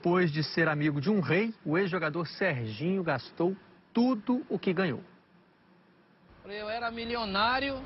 Depois de ser amigo de um rei, o ex-jogador Serginho gastou tudo o que ganhou. Eu era milionário,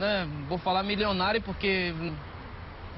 né? Vou falar milionário porque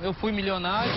eu fui milionário.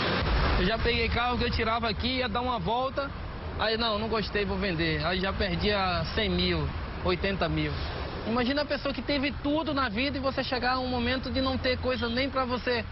Eu já peguei carro que eu tirava aqui, ia dar uma volta. Aí não, não gostei, vou vender. Aí já perdia 100 mil, 80 mil. Imagina a pessoa que teve tudo na vida e você chegar a um momento de não ter coisa nem para você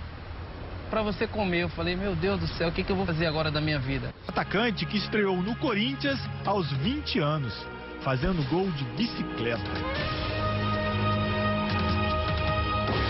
para você comer. Eu falei, meu Deus do céu, o que, que eu vou fazer agora da minha vida? Atacante que estreou no Corinthians aos 20 anos, fazendo gol de bicicleta.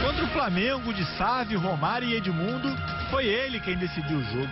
Contra o Flamengo de Sávio, Romário e Edmundo, foi ele quem decidiu o jogo.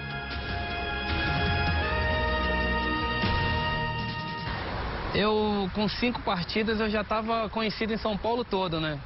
Eu, com cinco partidas, eu já estava conhecido em São Paulo todo, né?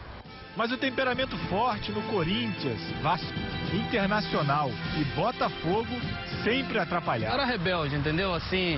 Mas o temperamento forte no Corinthians, Vasco, Internacional e Botafogo sempre atrapalhava. Eu era rebelde, entendeu? Assim,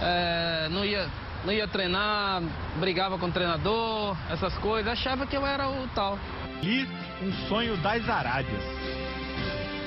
é, não, ia, não ia treinar, brigava com o treinador, essas coisas. Achava que eu era o tal. E um sonho das Arábias.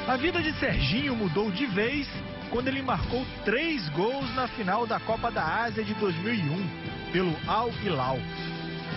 A vida de Serginho mudou de vez quando ele marcou três gols na final da Copa da Ásia de 2001 pelo Al Hilal.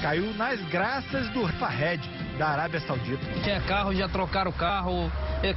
Caiu nas graças do Fahed, da Arábia Saudita. Tinha carro, já trocaram o carro,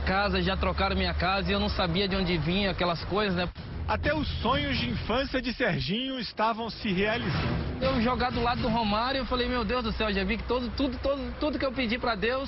casa, já trocaram minha casa e eu não sabia de onde vinha aquelas coisas, né? Até os sonhos de infância de Serginho estavam se realizando. Eu jogar do lado do Romário, eu falei, meu Deus do céu, já vi que todo, tudo, todo, tudo que eu pedi para Deus,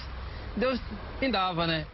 Deus me dava, né?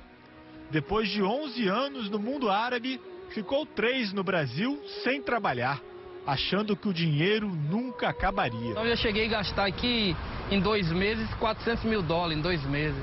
Depois de 11 anos no mundo árabe, ficou três no Brasil sem trabalhar, achando que o dinheiro nunca acabaria. Então eu já cheguei a gastar aqui em dois meses 400 mil dólares em dois meses.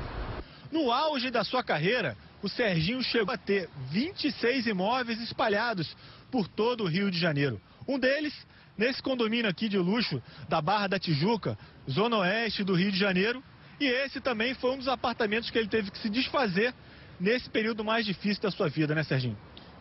No auge da sua carreira, o Serginho chegou a ter 26 imóveis espalhados por todo o Rio de Janeiro. Um deles, nesse condomínio aqui de luxo da Barra da Tijuca, zona oeste do Rio de Janeiro. E esse também foi um dos apartamentos que ele teve que se desfazer nesse período mais difícil da sua vida, né, Serginho?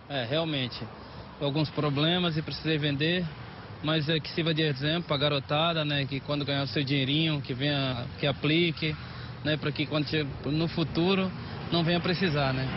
É, realmente. Alguns problemas e precisei vender, mas é que sirva de exemplo para a garotada, né, que quando ganhar o seu dinheirinho, que venha, que aplique, né, para que quando no futuro não venha precisar, né.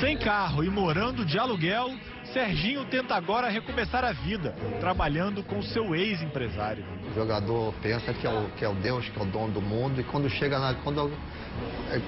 Sem carro e morando de aluguel, Serginho tenta agora recomeçar a vida, trabalhando com seu ex-empresário. O jogador pensa que é, o, que é o Deus, que é o dono do mundo, e quando chega na. Quando,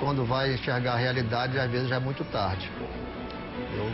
quando vai enxergar a realidade, às vezes já é muito tarde. Eu,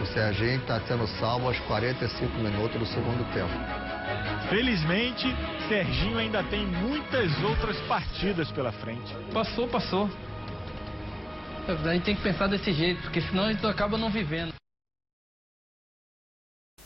o Serginho está sendo salvo aos 45 minutos do segundo tempo. Felizmente, Serginho ainda tem muitas outras partidas pela frente. Passou, passou. A gente tem que pensar desse jeito, porque senão a gente acaba não vivendo.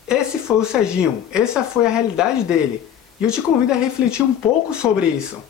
Esse foi o Serginho, essa foi a realidade dele. E eu te convido a refletir um pouco sobre isso.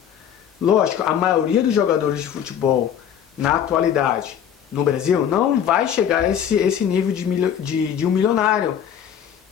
Lógico, a maioria dos jogadores de futebol na atualidade no Brasil não vai chegar a esse, esse nível de, de, de um milionário.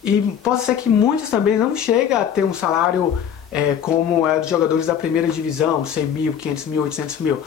E pode ser que muitos também não chegam a ter um salário é, como é dos jogadores da primeira divisão, 100 mil, 500 mil, 800 mil.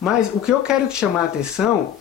Mas o que eu quero chamar a atenção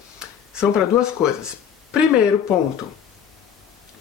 são para duas coisas. Primeiro ponto,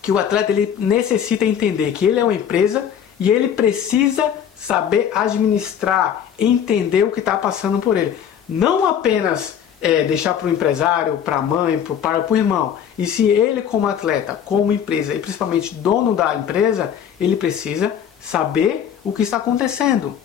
que o atleta ele necessita entender que ele é uma empresa e ele precisa saber administrar, entender o que está passando por ele. Não apenas é, deixar para o empresário, para a mãe, para o pai, para o irmão. E se ele, como atleta, como empresa e principalmente dono da empresa, ele precisa saber o que está acontecendo.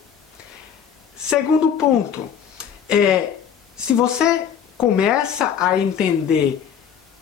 Segundo ponto, é, se você começa a entender,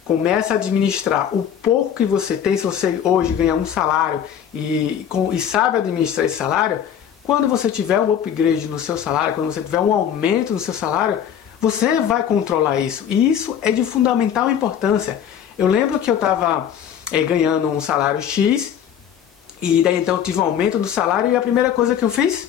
começa a administrar o pouco que você tem, se você hoje ganha um salário e, com, e sabe administrar esse salário, quando você tiver um upgrade no seu salário, quando você tiver um aumento no seu salário, você vai controlar isso. E isso é de fundamental importância. Eu lembro que eu estava é, ganhando um salário X e daí então eu tive um aumento do salário e a primeira coisa que eu fiz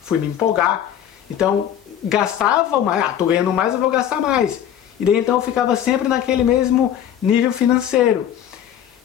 foi me empolgar. Então gastava mais, ah, tô ganhando mais, eu vou gastar mais. E daí então eu ficava sempre naquele mesmo nível financeiro.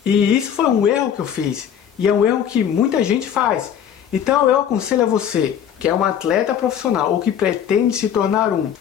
E isso foi um erro que eu fiz. E é um erro que muita gente faz. Então eu aconselho a você, que é um atleta profissional ou que pretende se tornar um,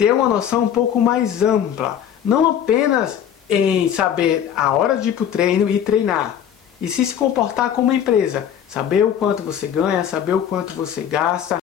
ter uma noção um pouco mais ampla, não apenas em saber a hora de ir para o treino e treinar, e se se comportar como uma empresa, saber o quanto você ganha, saber o quanto você gasta.